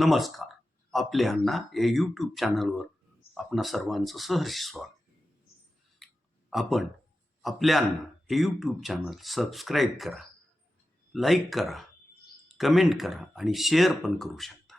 नमस्कार. आपले अण्णा या यूट्यूब चॅनलवर आपणा सर्वांचं सहर्ष स्वागत. आपण आपले अण्णा हे यूट्यूब चॅनल सबस्क्राईब करा लाईक करा कमेंट करा आणि शेअर पण करू शकता.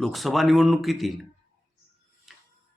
लोकसभा निवडणुकीतील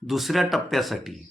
दुसऱ्या टप्प्यासाठी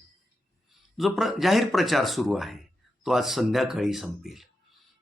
जो प्र जाहीर प्रचार सुरू आहे तो आज संध्याकाळी संपेल.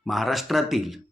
महाराष्ट्रातील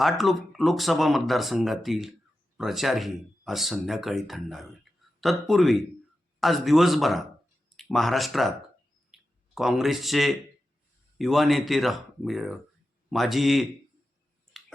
आठ लोक लोकसभा मतदारसंघातील प्रचारही आज संध्याकाळी थंडावेल तत्पूर्वी आज दिवसभरात महाराष्ट्रात काँग्रेसचे युवा नेते रा माजी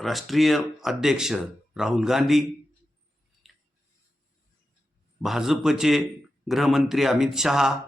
राष्ट्रीय अध्यक्ष राहुल गांधी भाजपचे गृहमंत्री अमित शहा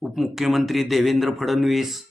उपमुख्यमंत्री देवेंद्र फडणवीस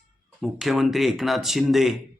मुख्यमंत्री एकनाथ शिंदे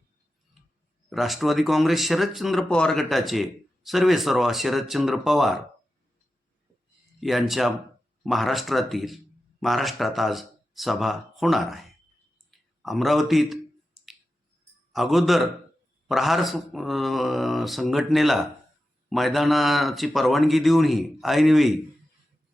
राष्ट्रवादी काँग्रेस शरदचंद्र पवार गटाचे सर्वे सर्वा शरदचंद्र पवार यांच्या महाराष्ट्रातील महाराष्ट्रात आज सभा होणार आहे. अमरावतीत अगोदर प्रहार संघटनेला मैदानाची परवानगी देऊनही ऐनवेळी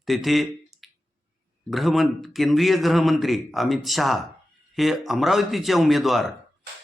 तेथे गृहमं केंद्रीय गृहमंत्री अमित शहा हे अमरावतीचे उमेदवार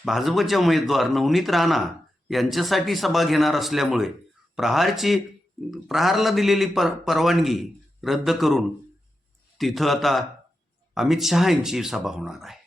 भाजपचे उमेदवार नवनीत राणा यांच्यासाठी सभा घेणार असल्यामुळे प्रहारची प्रहारला दिलेली पर परवानगी रद्द करून तिथं आता अमित शहा यांची सभा होणार आहे.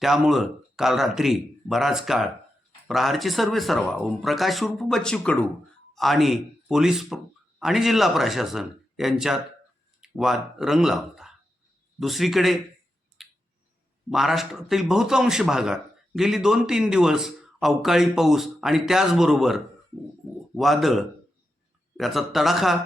त्यामुळं काल रात्री बराच काळ प्रहारची सर्वे सर्वा ओमप्रकाश उर्फ बच्चू कडू आणि पोलीस आणि जिल्हा प्रशासन यांच्यात वाद रंगला होता. दुसरीकडे महाराष्ट्रातील बहुतांश भागात गेली दोन तीन दिवस अवकाळी पाऊस आणि त्याचबरोबर वादळ याचा तडाखा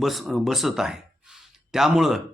बस बसत आहे. त्यामुळं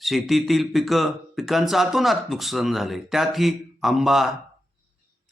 शेतीतील पिकं पिकांचं अतोनात नुकसान झालं आहे त्यातही आंबा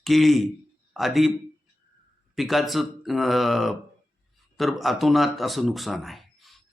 केळी आदी पिकाचं तर अतोनात असं नुकसान आहे.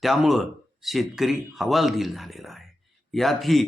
त्यामुळं शेतकरी हवालदिल झालेला आहे. यातही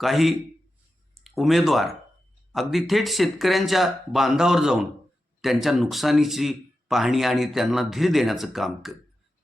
काही उमेदवार अगदी थेट शेतकऱ्यांच्या बांधावर जाऊन त्यांच्या नुकसानीची पाहणी आणि त्यांना धीर देण्याचं काम क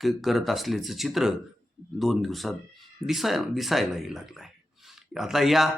क- करत असल्याचं चित्र दोन दिवसात दिसाय दिसायलाही लागलं आहे. आता या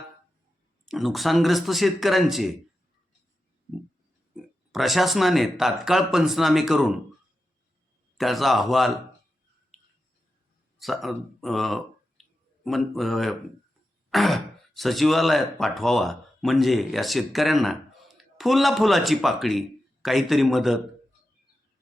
नुकसानग्रस्त शेतकऱ्यांचे प्रशासनाने तात्काळ पंचनामे करून त्याचा अहवाल सा मन सचिवालयात पाठवावा म्हणजे या शेतकऱ्यांना फुलला फुलाची पाकळी काहीतरी मदत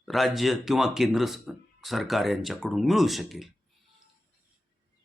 राज्य किंवा केंद्र सरकार यांच्याकडून मिळू शकेल.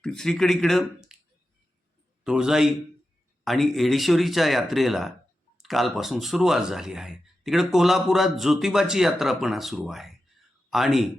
तिसरीकडे इकडं तुळजाई आणि एडेश्वरीच्या यात्रेला कालपासून सुरुवात झाली आहे. तिकडे कोल्हापुरात ज्योतिबाची यात्रा पण सुरू आहे. आणि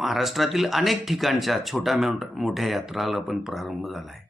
महाराष्ट्रातील अनेक ठिकाणच्या छोट्या मोठ्या यात्राला पण प्रारंभ झाला आहे.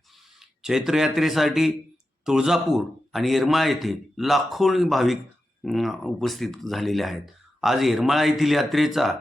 चैत्र यात्रेसाठी तुळजापूर आणि येरमाळा येथे लाखो भाविक उपस्थित झालेले आहेत. आज येरमाळा येथील यात्रेचा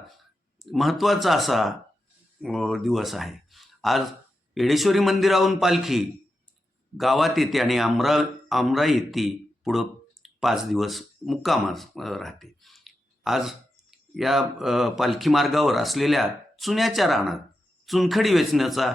महत्त्वाचा असा दिवस आहे. आज येडेश्वरी मंदिराहून पालखी गावात येते आणि आमरा आमरा येते पुढं पाच दिवस मुक्कामास राहते. आज या पालखी मार्गावर असलेल्या चुन्याच्या रानात चुनखडी वेचण्याचा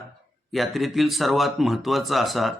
यात्रेतील सर्वात महत्त्वाचा असा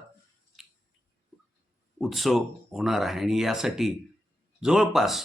उत्सव होणार आहे. आणि यासाठी जवळपास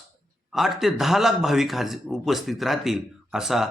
आठ ते दहा लाख भाविक हाज उपस्थित राहतील असा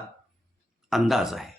अंदाज आहे.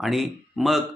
आणि मग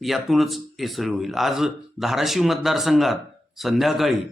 यातूनच हे सुरू होईल. आज धाराशिव मतदारसंघात संध्याकाळी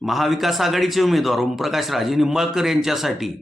महाविकास आघाडीचे उमेदवार ओमप्रकाश राजे निंबाळकर यांच्यासाठी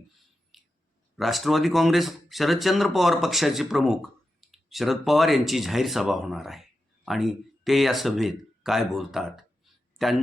राष्ट्रवादी काँग्रेस शरदचंद्र पवार पक्षाचे प्रमुख शरद पवार यांची जाहीर सभा होणार आहे. आणि ते या सभेत काय बोलतात? त्यां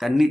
त्यांनी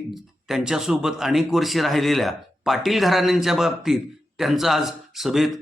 त्यांच्यासोबत अनेक वर्षे राहिलेल्या पाटील घराण्यांच्या बाबतीत त्यांचा आज सभेत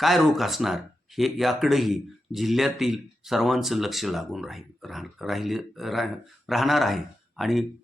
काय रोख असणार हे याकडेही जिल्ह्यातील सर्वांचं लक्ष लागून राहील राह राहिले राहणार आहे. आणि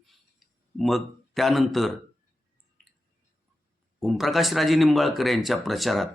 मग त्यानंतर ओमप्रकाश राजे निंबाळकर यांच्या प्रचारात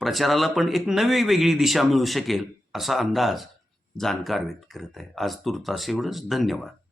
प्रचाराला पण एक नवी वेगळी दिशा मिळू शकेल असा अंदाज जाणकार व्यक्त करत आहे. आज तुर्तास एवढंच. धन्यवाद.